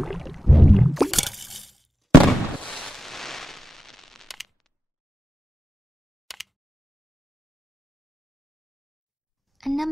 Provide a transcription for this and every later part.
Enam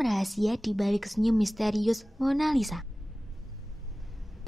rahasia di balik senyum misterius Mona Lisa.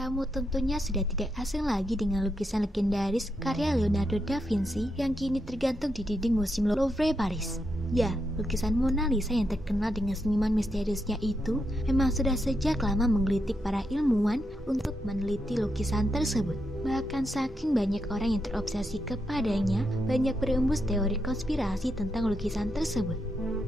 Kamu tentunya sudah tidak asing lagi dengan lukisan legendaris karya Leonardo da Vinci yang kini tergantung di dinding Museum Louvre Paris. Ya, lukisan Mona Lisa yang terkenal dengan senyuman misteriusnya itu memang sudah sejak lama menggelitik para ilmuwan untuk meneliti lukisan tersebut. Bahkan saking banyak orang yang terobsesi kepadanya, banyak berembus teori konspirasi tentang lukisan tersebut.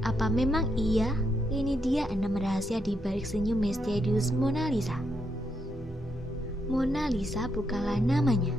Apa memang iya ini dia enam rahasia di balik senyum misterius Mona Lisa. Mona Lisa bukanlah namanya.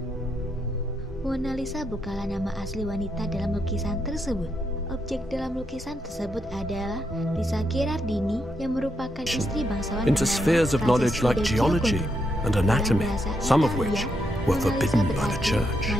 Mona Lisa bukanlah nama asli wanita dalam lukisan tersebut. Objek dalam lukisan tersebut adalah Lisa Gerardini yang merupakan istri bangsawan into spheres of knowledge like geology and anatomy, some of which were forbidden by the church.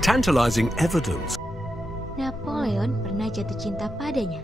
Tantalizing evidence. Napoleon pernah jatuh cinta padanya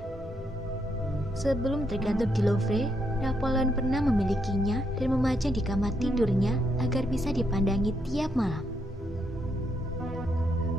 Sebelum tergantung di Louvre, Napoleon pernah memilikinya dan memajang di kamar tidurnya agar bisa dipandangi tiap malam.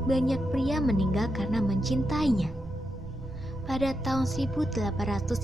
Banyak pria meninggal karena mencintainya. Pada tahun 1852,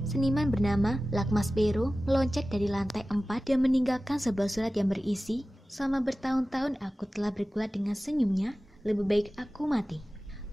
seniman bernama Lakmas Pero meloncat dari lantai 4 dan meninggalkan sebuah surat yang berisi, Selama bertahun-tahun aku telah bergulat dengan senyumnya, lebih baik aku mati.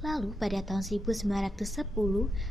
Lalu pada tahun 1910,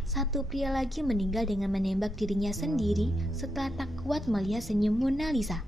satu pria lagi meninggal dengan menembak dirinya sendiri setelah tak kuat melihat senyum Mona Lisa.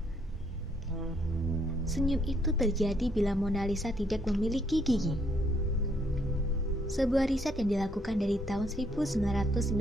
Senyum itu terjadi bila Mona Lisa tidak memiliki gigi. Sebuah riset yang dilakukan dari tahun 1997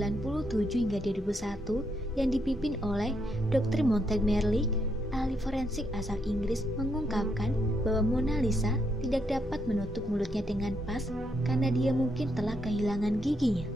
hingga 2001 yang dipimpin oleh Dr. Montgomery ahli forensik asal Inggris mengungkapkan bahwa Mona Lisa tidak dapat menutup mulutnya dengan pas karena dia mungkin telah kehilangan giginya.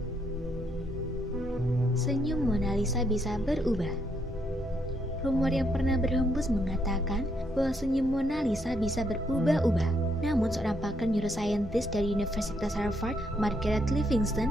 Senyum Mona Lisa bisa berubah. Rumor yang pernah berhembus mengatakan bahwa senyum Mona Lisa bisa berubah-ubah. Namun seorang pakar neuroscientist dari Universitas Harvard, Margaret Livingston,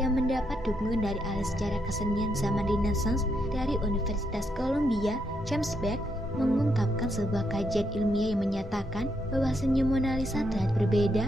yang mendapat dukungan dari ahli sejarah kesenian zaman Renaissance dari Universitas Columbia, James Beck, mengungkapkan sebuah kajian ilmiah yang menyatakan bahwa senyum Mona Lisa terlihat berbeda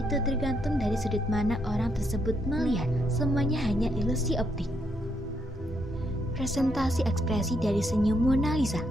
itu tergantung dari sudut mana orang tersebut melihat. Semuanya hanya ilusi optik. Presentasi ekspresi dari senyum Mona Lisa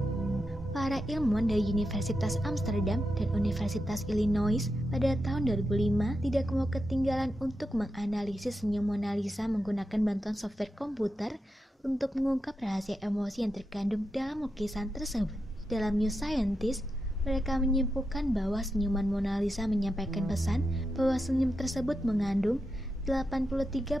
Para ilmuwan dari Universitas Amsterdam dan Universitas Illinois pada tahun 2005 tidak mau ketinggalan untuk menganalisis senyum Mona Lisa menggunakan bantuan software komputer untuk mengungkap rahasia emosi yang terkandung dalam lukisan tersebut. Dalam New Scientist, mereka menyimpulkan bahwa senyuman Mona Lisa menyampaikan pesan bahwa senyum tersebut mengandung 83%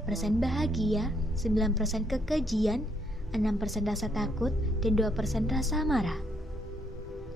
bahagia, 9% kekejian, 6% rasa takut, dan 2% rasa marah.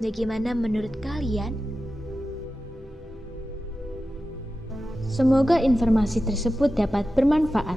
Bagaimana menurut kalian? Semoga informasi tersebut dapat bermanfaat.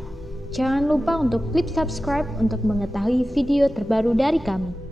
Jangan lupa untuk klik subscribe untuk mengetahui video terbaru dari kami.